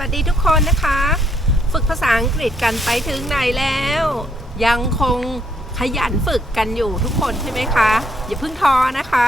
วัสดีทุกคนนะคะ ฝึกภาษาอังกฤษกันไปถึงไหนแล้ว ยังคงขยันฝึกกันอยู่ทุกคนใช่ไหมคะ อย่าเพิ่งท้อนะคะ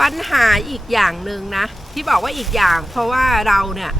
ปัญหาอีกอย่างหนึ่งนะ ที่บอกว่าอีกอย่าง เพราะว่าเราเนี่ย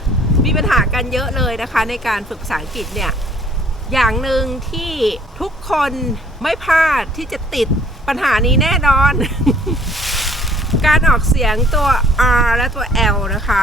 มีปัญหากันเยอะเลยนะคะ ในการฝึกภาษาอังกฤษเนี่ยอย่างหนึ่งที่ทุกคนไม่พลาดที่จะติดปัญหานี้แน่นอน การออกเสียงตัว R และตัว L นะคะ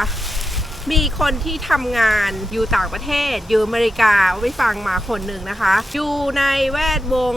มีคนที่ทำงานอยู่ต่างประเทศ อยู่อเมริกาไปฟังมาคนหนึ่งนะคะ อยู่ในแวดวง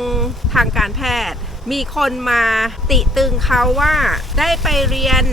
ทางการแพทย์ มีคนมาติตึงเขาว่าได้ไปเรียน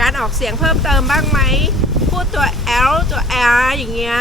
การออกเสียงเพิ่มเติมบ้างไหม พูดตัว L ตัว R อย่างเงี้ย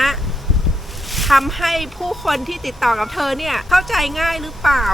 ทำให้ผู้คนที่ติดต่อกับเธอเนี่ย เข้าใจง่ายหรือเปล่า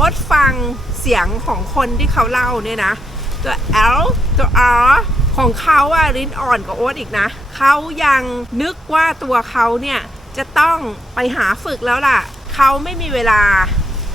อดฟังเสียงของคนที่เขาเล่าเนี่ยนะ ตัว L ตัว R ของเขาอะลิ้นอ่อนกว่าโอ๊ตอีกนะเขายังนึกว่าตัวเขาเนี่ยจะต้องไปหาฝึกแล้วล่ะเขาไม่มีเวลา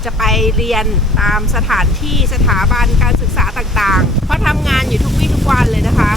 จะไปเรียนตามสถานที่สถาบันการศึกษาต่างๆ เพราะทำงานอยู่ทุกวี่ทุกวันเลยนะคะ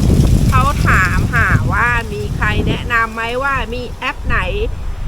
เขาถามหาว่ามีใครแนะนำไหมว่ามีแอปไหน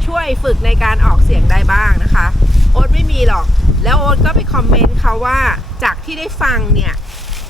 ช่วยฝึกในการออกเสียงได้บ้างนะคะ โอ๊ตไม่มีหรอก แล้วโอ๊ตก็ไปคอมเมนต์เขาว่าจากที่ได้ฟังเนี่ย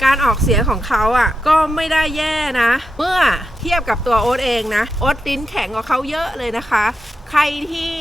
การออกเสียงของเขาอะก็ไม่ได้แย่นะ เมื่อเทียบกับตัวโอ๊ตเองนะโอ๊ตลิ้นแข็งกว่าเขาเยอะเลยนะคะ ใครที่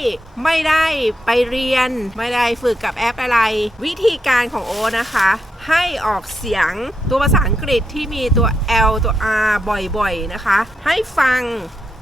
ไม่ได้ไปเรียน ไม่ได้ฝึกกับแอปอะไร วิธีการของโอ๊ตนะคะ ให้ออกเสียงตัวภาษาอังกฤษที่มีตัว L ตัว R บ่อยๆนะคะ ให้ฟัง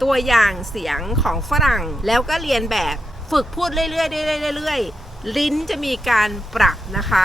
ตัวอย่างเสียงของฝรั่ง แล้วก็เรียนแบบฝึกพูดเรื่อยๆเรื่อยๆเรื่อยๆลิ้นจะมีการปรับนะคะ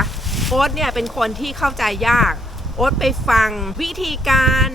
โอ๊ตเนี่ยเป็นคนที่เข้าใจยาก โอ๊ตไปฟังวิธีการ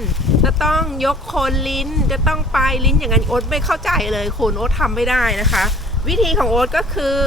จะต้องยกโคนลิ้นจะต้องปลายลิ้นอย่างนั้นโอ๊ตไม่เข้าใจเลยคุณโอ๊ตทำไม่ได้นะคะ วิธีของโอ๊ตก็คือ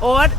โอ๊ต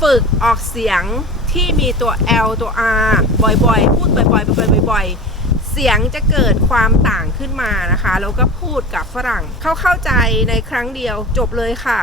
ฝึกออกเสียงที่มีตัว L ตัว R บ่อยๆ พูดบ่อยๆ บ่อยๆบ่อยๆเสียงจะเกิดความต่างขึ้นมานะคะ แล้วก็พูดกับฝรั่ง เขาเข้าใจในครั้งเดียวจบเลยค่ะ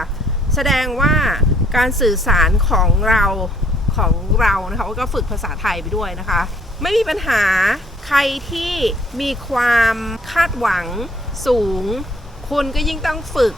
แสดงว่าการสื่อสารของเราของเรานะคะก็ฝึกภาษาไทยไปด้วยนะคะ ไม่มีปัญหาใครที่มีความคาดหวังสูง คุณก็ยิ่งต้องฝึก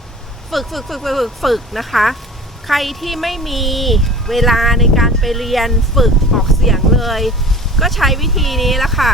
ฝึกฝึกฝึกฝึกฝึกฝกนะคะ ใครที่ไม่มีเวลาในการไปเรียนฝึกออกเสียงเลย ก็ใช้วิธีนี้ละค่ะ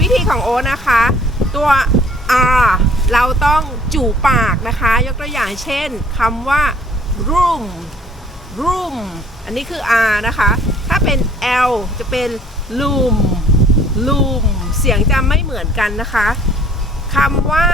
วิธีของโอ๊ตนะคะ ตัว R เราต้องจู่ปากนะคะ ยกตัวอย่างเช่นคำว่า room room อันนี้คือ R นะคะ ถ้าเป็น L จะเป็น loom loom เสียงจะไม่เหมือนกันนะคะคำว่า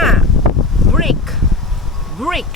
brick brick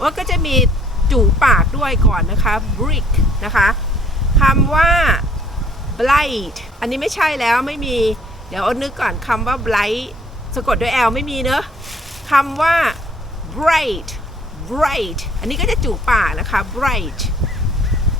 ว่าก็จะมีจู่ปากด้วยก่อนนะคะ brick นะคะคำว่า blight อันนี้ไม่ใช่แล้วไม่มี เดี๋ยวอนึกก่อนคำว่า blight สะกดด้วย L ไม่มีเนอะคำว่า bright bright อันนี้ก็จะจู่ปากนะคะ bright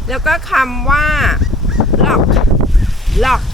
แล้วก็คำว่า lock lock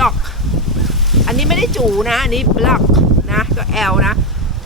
lock อันนี้ไม่ได้จูนะอันนี้ lock นะตัว L นะ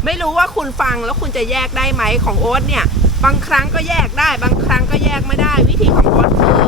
ไม่รู้ว่าคุณฟังแล้วคุณจะแยกได้ไหมของโอ๊ตเนี่ย บางครั้งก็แยกได้ บางครั้งก็แยกไม่ได้ วิธีของโอ๊ตคือ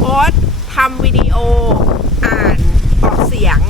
โอ๊ตทำวิดีโออ่านออกเสียง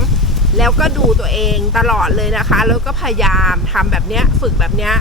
แล้วก็ดูตัวเองตลอดเลยนะคะ แล้วก็พยายามทำแบบเนี้ยฝึกแบบเนี้ย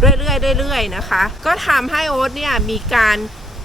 เรื่อยๆเรื่อยๆนะคะ ก็ทำให้โอ๊ตเนี่ยมีการ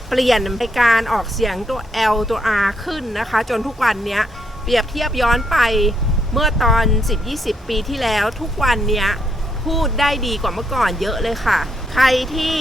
เปลี่ยนในการออกเสียงตัว L ตัว R ขึ้นนะคะ จนทุกวันเนี้ย เปรียบเทียบย้อนไปเมื่อตอน 10-20 ปีที่แล้วทุกวันเนี้ยพูดได้ดีกว่าเมื่อก่อนเยอะเลยค่ะ ใครที่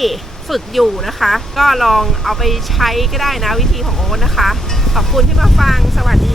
ฝึกอยู่นะคะ ก็ลองเอาไปใช้ก็ได้นะวิธีของโอ๊ตนะคะ ขอบคุณที่มาฟังสวัสดี